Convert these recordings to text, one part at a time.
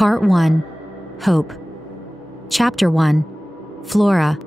Part 1 Hope. Chapter 1 Flora.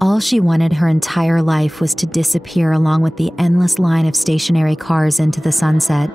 All she wanted her entire life was to disappear along with the endless line of stationary cars into the sunset.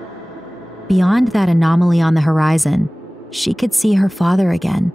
Beyond that anomaly on the horizon, she could see her father again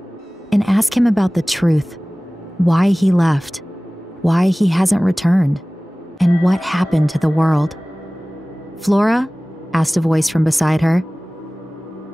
and ask him about the truth why he left, why he hasn't returned, and what happened to the world. Flora? asked a voice from beside her.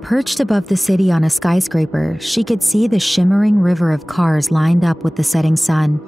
Perched above the city on a skyscraper, she could see the shimmering river of cars lined up with the setting sun.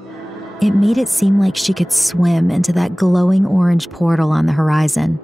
It made it seem like she could swim into that glowing orange portal on the horizon.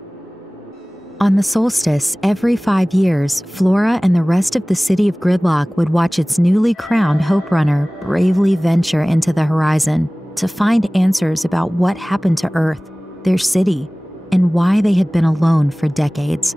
On the solstice, every five years, Flora and the rest of the city of Gridlock would watch its newly crowned Hope Runner bravely venture into the horizon to find answers about what happened to Earth, their city, and why they had been alone for decades.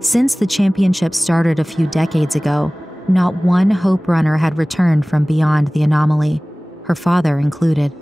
Since the championship started a few decades ago, not one Hope Runner had returned from beyond the anomaly, her father included.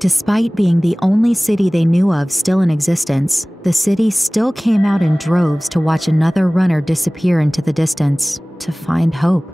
Despite being the only city they knew of still in existence, the city still came out in droves to watch another runner disappear into the distance to find hope.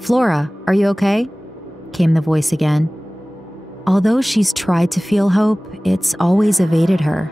Flora, are you okay? came the voice again. Although she's tried to feel hope, it's always evaded her.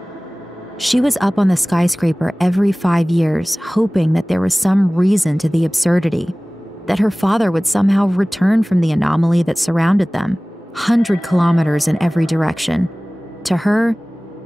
She was up on the skyscraper every five years, hoping that there was some reason to the absurdity, that her father would somehow return from the anomaly that surrounded them 100 kilometers in every direction. To her,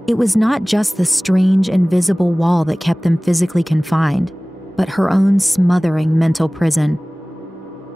it was not just the strange, invisible wall that kept them physically confined, but her own smothering mental prison.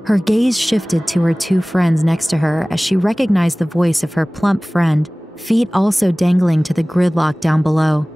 Her gaze shifted to her two friends next to her as she recognized the voice of her plump friend, feet also dangling to the gridlock down below.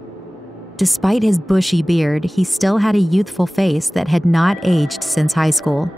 Despite his bushy beard, he still had a youthful face that had not aged since high school.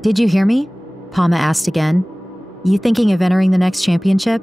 Did you hear me? Palma asked again, you thinking of entering the next championship?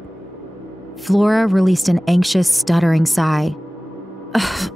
Flora released an anxious, stuttering sigh.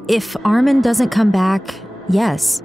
If Armin doesn't come back, yes.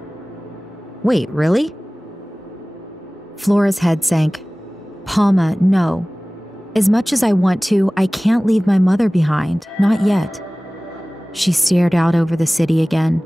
Wait, really? Flora's head sank. Palma, no. As much as I want to, I can't leave my mother behind, not yet. She stared out over the city again.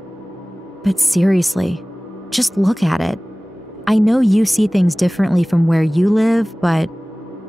But seriously, just look at it. I know you see things differently from where you live, but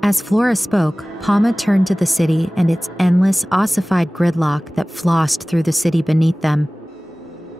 as Flora spoke, Palma turned to the city and its endless, ossified gridlock that flossed through the city beneath them.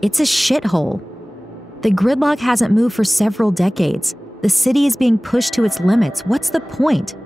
It's a shithole. The gridlock hasn't moved for several decades. The city is being pushed to its limits. What's the point?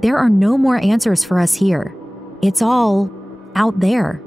There are no more answers for us here. It's all out there.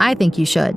I think you should,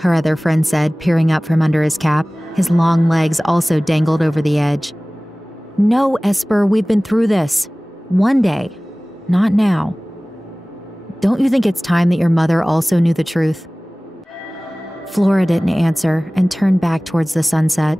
her other friend said, peering up from under his cap. His long legs also dangled over the edge. No, Esper, we've been through this. One day. Not now. Don't you think it's time that your mother also knew the truth? Flora didn't answer and turned back towards the sunset.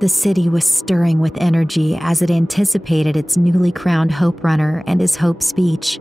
The city was stirring with energy as it anticipated its newly crowned Hope Runner and his Hope speech.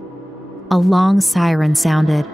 A long siren sounded.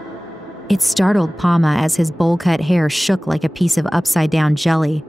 It startled Palma as his bowl cut hair shook like a piece of upside down jelly.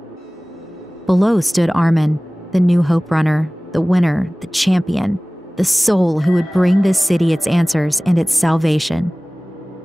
Below stood Armin, the new Hope Runner, the winner, the champion, the soul who would bring this city its answers and its salvation.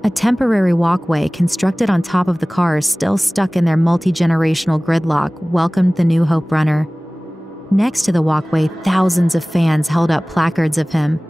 A temporary walkway constructed on top of the cars still stuck in their multi generational gridlock welcomed the new Hope Runner. Next to the walkway, thousands of fans held up placards of him.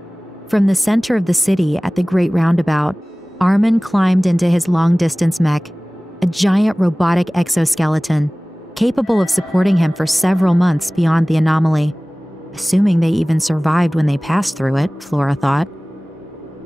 From the center of the city at the Great Roundabout, Armin climbed into his long distance mech, a giant robotic exoskeleton, capable of supporting him for several months beyond the anomaly assuming they even survived when they passed through it, Flora thought.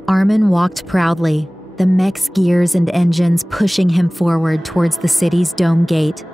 Armin walked proudly, the mech's gears and engines pushing him forward towards the city's dome gate.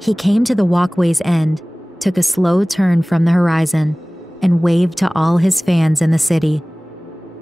He came to the walkway's end, took a slow turn from the horizon, and waved to all his fans in the city.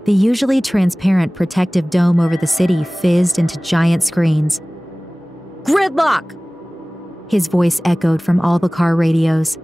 The usually transparent protective dome over the city fizzed into giant screens. Gridlock! His voice echoed from all the car radios.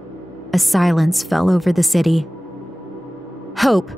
A silence fell over the city. Hope,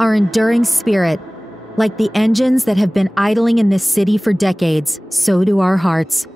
our enduring spirit, like the engines that have been idling in this city for decades, so do our hearts.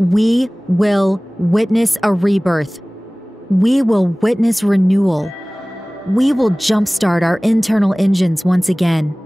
We will witness a rebirth. We will witness renewal. We will jumpstart our internal engines once again.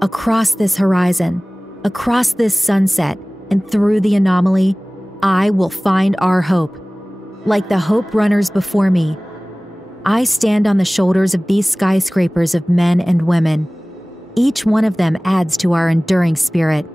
Across this horizon, across this sunset, and through the anomaly, I will find our hope. like the hope runners before me. I stand on the shoulders of these skyscrapers of men and women. Each one of them adds to our enduring spirit.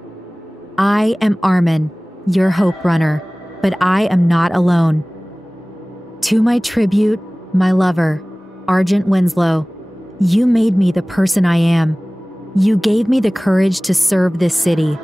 I am Armin, your hope runner, but I am not alone. To my tribute, my lover, Argent Winslow, you made me the person I am. You gave me the courage to serve this city.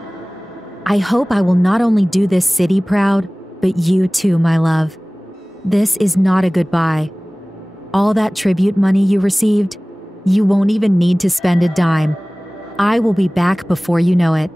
I hope I will not only do this city proud, but you too, my love. This is not a goodbye. All that tribute money you received, you won't even need to spend a dime. I will be back before you know it,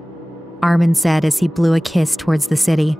Armin said as he blew a kiss towards the city.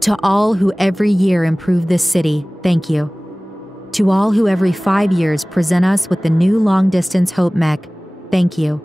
To all who every year improve this city, thank you. To all who every five years present us with the new long distance Hope Mech, thank you.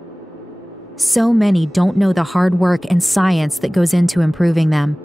So many don't know the hard work and science that goes into improving them.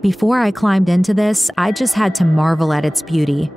Before I climbed into this, I just had to marvel at its beauty.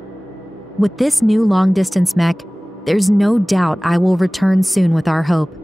With this new long distance mech, there's no doubt I will return soon with our hope.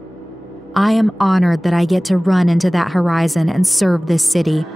I am honored that I get to run into that horizon and serve this city.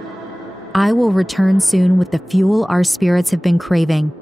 I will return soon with the fuel our spirits have been craving.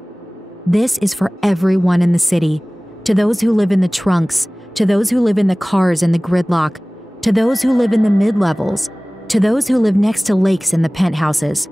This is for everyone in the city to those who live in the trunks, to those who live in the cars in the gridlock, to those who live in the mid levels, to those who live next to lakes in the penthouses.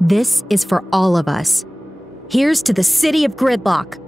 This is for all of us. Here's to the city of Gridlock.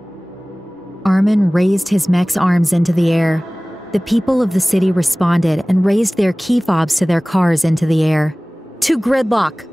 Armin raised his mech's arms into the air. The people of the city responded and raised their key fobs to their cars into the air. To Gridlock!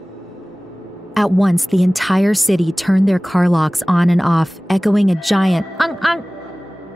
At once, the entire city turned their car locks on and off, echoing a giant ung ung.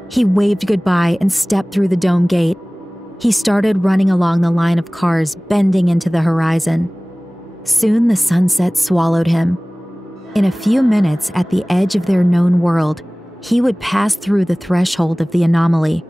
He waved goodbye and stepped through the dome gate. He started running along the line of cars, bending into the horizon. Soon the sunset swallowed him. In a few minutes, at the edge of their known world, he would pass through the threshold of the anomaly.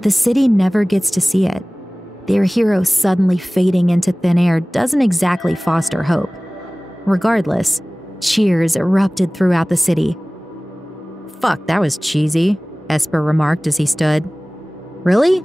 The city never gets to see it. Their hero suddenly fading into thin air doesn't exactly foster hope. Regardless, cheers erupted throughout the city. Fuck, that was cheesy, Esper remarked as he stood. Really?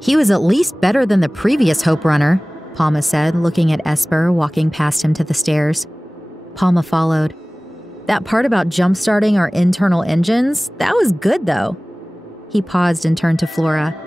He was at least better than the previous Hope Runner, Palma said, looking at Esper walking past him to the stairs. Palma followed. That part about jump-starting our internal engines, that was good though. He paused and turned to Flora.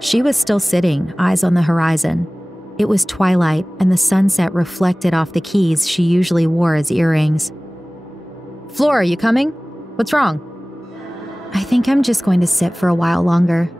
She was still sitting, eyes on the horizon. It was twilight, and the sunset reflected off the keys she usually wore as earrings. Flora, you coming? What's wrong? I think I'm just going to sit for a while longer.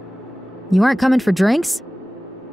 You aren't coming for drinks?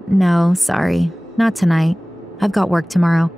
No, sorry. Not tonight. I've got work tomorrow.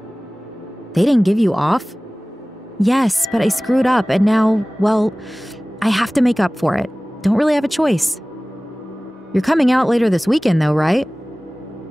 They didn't give you off? Yes, but I screwed up and now, well, I have to make up for it. Don't really have a choice. You're coming out later this weekend, though, right?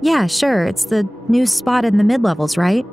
Yeah, sure. It's the new spot in the mid levels, right?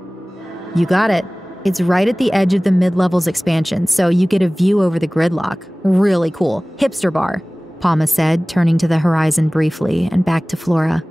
You got it. It's right at the edge of the mid levels expansion, so you get a view over the gridlock. Really cool. Hipster bar, Palma said, turning to the horizon briefly and back to Flora.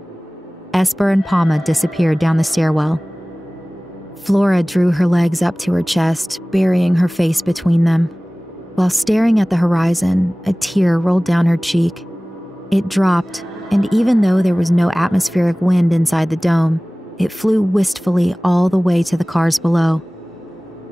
Esper and Palma disappeared down the stairwell. Flora drew her legs up to her chest, burying her face between them. While staring at the horizon, a tear rolled down her cheek. It dropped, and even though there was no atmospheric wind inside the dome, it flew wistfully all the way to the cars below.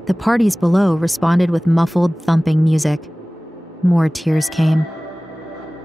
The parties below responded with muffled, thumping music. More tears came.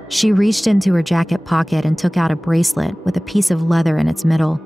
She reached into her jacket pocket and took out a bracelet with a piece of leather in its middle.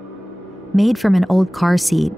Made from an old car seat,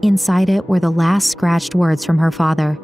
inside it were the last scratched words from her father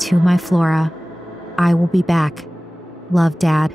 To my Flora, I will be back. Love, Dad.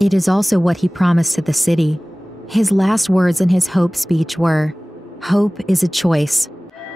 It is also what he promised to the city. His last words in his hope speech were Hope is a choice.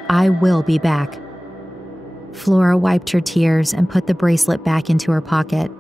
I will be back. Flora wiped her tears and put the bracelet back into her pocket.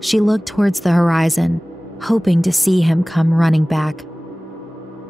She looked towards the horizon, hoping to see him come running back.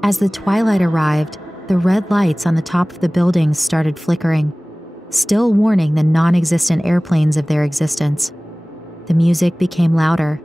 As the twilight arrived, the red lights on the top of the buildings started flickering, still warning the non existent airplanes of their existence. The music became louder.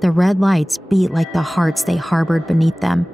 The red lights beat like the hearts they harbored beneath them.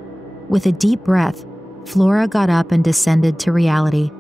With a deep breath, Flora got up and descended to reality.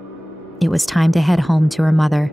It was time to head home to her mother.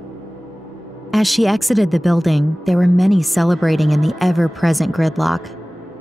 As she exited the building, there were many celebrating in the ever present gridlock.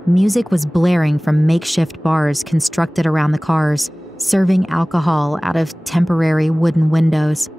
Music was blaring from makeshift bars constructed around the cars, serving alcohol out of temporary wooden windows.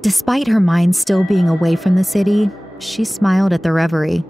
Despite her mind still being away from the city, she smiled at the reverie.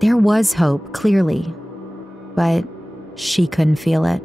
There was hope, clearly, but she couldn't feel it.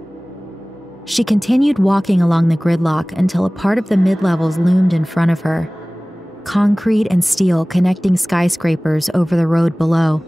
She continued walking along the gridlock until a part of the mid levels loomed in front of her concrete and steel connecting skyscrapers over the road below.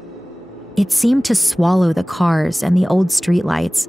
It seemed to swallow the cars and the old streetlights.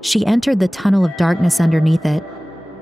She entered the tunnel of darkness underneath it,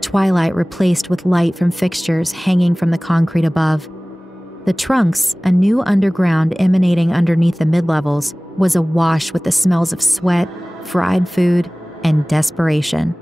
twilight replaced with light from fixtures hanging from the concrete above. The trunks, a new underground emanating underneath the mid levels, was awash with the smells of sweat, fried food, and desperation.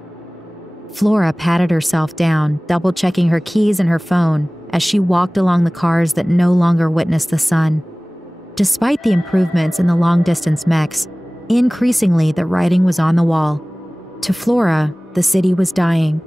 Flora patted herself down, double checking her keys and her phone as she walked along the cars that no longer witnessed the sun. Despite the improvements in the long distance mechs, increasingly the writing was on the wall. To Flora, the city was dying,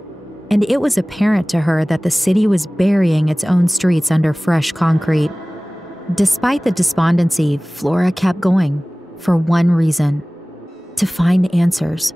and it was apparent to her that the city was burying its own streets under fresh concrete. Despite the despondency, Flora kept going for one reason to find answers.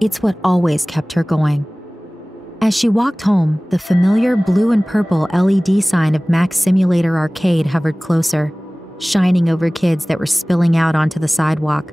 It's what always kept her going. As she walked home, the familiar blue and purple LED sign of Max Simulator Arcade hovered closer, shining over kids that were spilling out onto the sidewalk.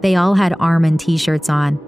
They all had Armin t shirts on,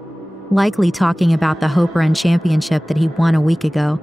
likely talking about the Hope Run Championship that he won a week ago.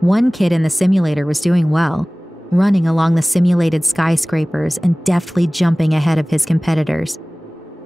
One kid in the simulator was doing well, running along the simulated skyscrapers and deftly jumping ahead of his competitors.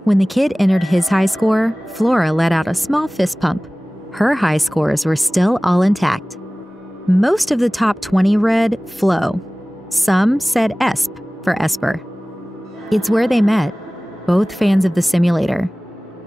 When the kid entered his high score, Flora let out a small fist pump. Her high scores were still all intact. Most of the top 20 read Flow. Some said ESP for Esper. It's where they met, both fans of the simulator.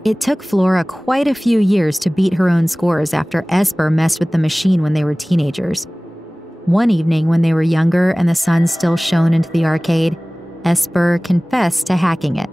It took Flora quite a few years to beat her own scores after Esper messed with the machine when they were teenagers. One evening, when they were younger and the sun still shone into the arcade, Esper confessed to hacking it.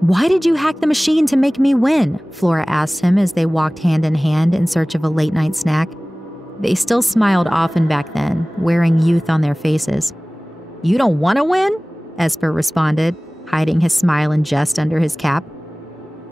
Why did you hack the machine to make me win? Flora asked him as they walked hand in hand in search of a late night snack. They still smiled often back then, wearing youth on their faces. You don't want to win? Esper responded, hiding his smile and jest under his cap.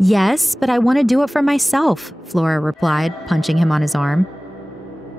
Yes, but I want to do it for myself, Flora replied, punching him on his arm.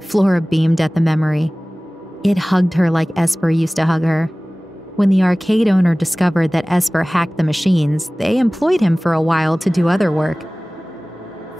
Flora beamed at the memory. It hugged her like Esper used to hug her. When the arcade owner discovered that Esper hacked the machines, they employed him for a while to do other work.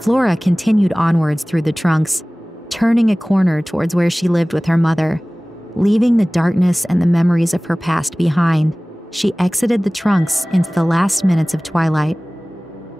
Flora continued onwards through the trunks, turning a corner towards where she lived with her mother. Leaving the darkness and the memories of her past behind, she exited the trunks into the last minutes of twilight.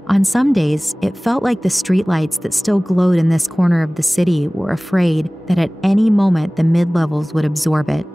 On some days, it felt like the streetlights that still glowed in this corner of the city were afraid that at any moment the mid levels would absorb it.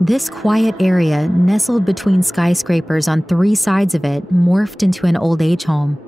This quiet area, nestled between skyscrapers on three sides of it, morphed into an old age home.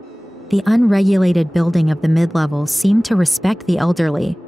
The unregulated building of the mid level seemed to respect the elderly.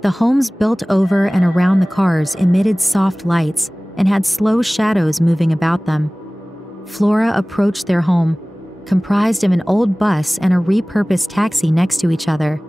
The homes built over and around the cars emitted soft lights and had slow shadows moving about them. Flora approached their home, comprised of an old bus and a repurposed taxi next to each other.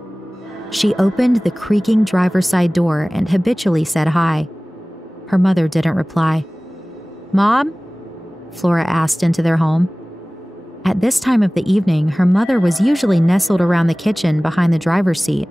She opened the creaking driver's side door and habitually said hi. Her mother didn't reply. Mom? Flora asked into their home. At this time of the evening, her mother was usually nestled around the kitchen behind the driver's seat.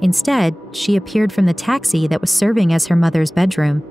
Instead, she appeared from the taxi that was serving as her mother's bedroom.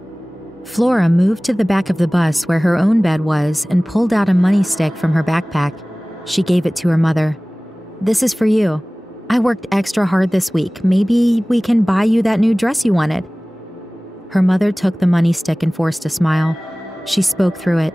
Flora moved to the back of the bus where her own bed was and pulled out a money stick from her backpack. She gave it to her mother. This is for you. I worked extra hard this week. Maybe we can buy you that new dress you wanted. Her mother took the money stick and forced a smile. She spoke through it.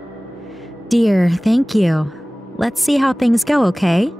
Dear, thank you. Let's see how things go, okay?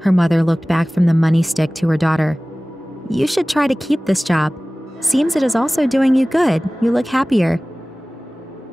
Her mother looked back from the money stick to her daughter. You should try to keep this job. Seems it is also doing you good. You look happier.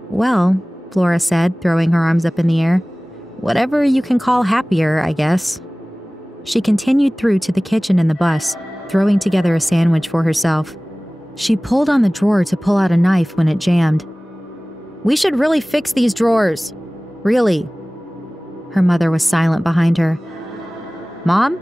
Well, Flora said, throwing her arms up in the air. Whatever you can call happier, I guess. She continued through to the kitchen and the bus, throwing together a sandwich for herself. She pulled on the drawer to pull out a knife when it jammed. We should really fix these drawers. Really. Her mother was silent behind her. Mom?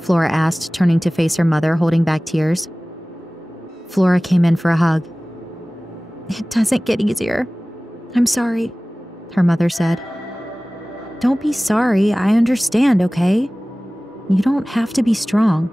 Flora asked, turning to face her mother, holding back tears. Flora came in for a hug. It doesn't get easier. I'm sorry, her mother said. Don't be sorry. I understand, okay? You don't have to be strong.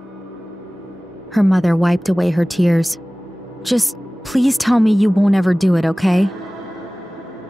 Her mother wiped away her tears. Just Please tell me you won't ever do it, okay?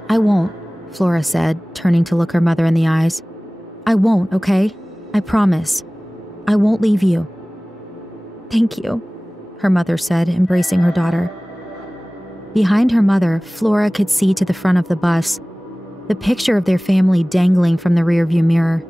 I won't, Flora said, turning to look her mother in the eyes. I won't, okay? I promise. I won't leave you. Thank you, her mother said, embracing her daughter. Behind her mother, Flora could see to the front of the bus, the picture of their family dangling from the rearview mirror.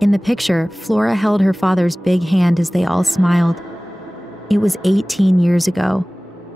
In the picture, Flora held her father's big hand as they all smiled. It was 18 years ago,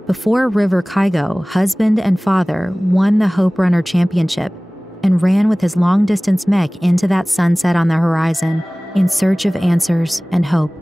before River Kaigo, husband and father, won the Hope Runner Championship and ran with his long distance mech into that sunset on the horizon in search of answers and hope.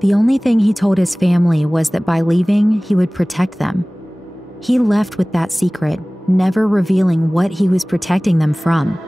The only thing he told his family was that by leaving, he would protect them. He left with that secret, never revealing what he was protecting them from.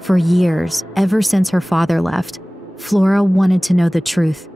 For years, ever since her father left, Flora wanted to know the truth.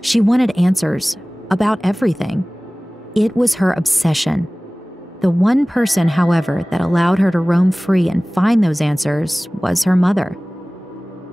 She wanted answers about everything. It was her obsession. The one person, however, that allowed her to roam free and find those answers was her mother.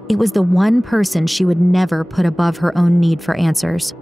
It was the one person she would never put above her own need for answers.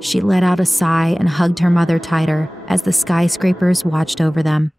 She let out a sigh and hugged her mother tighter as the skyscrapers watched over them.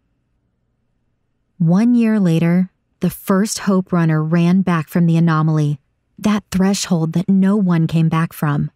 One year later, the first Hope Runner ran back from the anomaly, that threshold that no one came back from.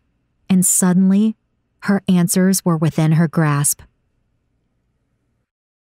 And suddenly, her answers were within her grasp.